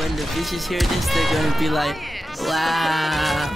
when the bitches hear this, they're gonna be like, wow.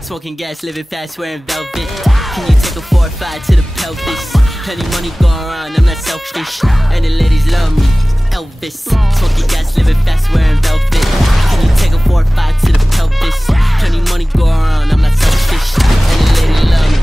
Smoking gas, living fast, wearing velvet. Can you take a four or five to the pelvis? Plenty money going around, I'm not selfish. And the ladies love me. Elvis. Smoking gas, living fast, wearing velvet. Can you take a four or five to the pelvis? Plenty money going around, I'm not selfish. And the ladies love me.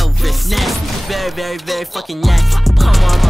Elvis. Nasty. Very, very, very fucking nasty. Come on,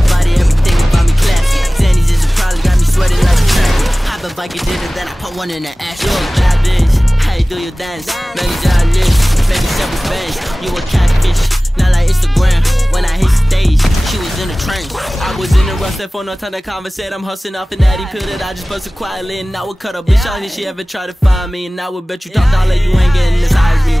Hop a Viking did it, then I put one in the ass. You a bad bitch. How you do your dance? Maybe this, maybe bands. You a catfish. Not like Instagram. When I hit stage, she was in a trance. I was in a rush, that for no time to conversate. I'm hustling off an addy pill that I just busted quietly. And I would cut a bitch out if she ever try to find me. And I would bet you top dollar you ain't getting this high as me.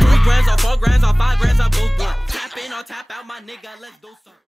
Three grands or four grands or five grands or both one. Tap in or tap out, my nigga. Let's do some.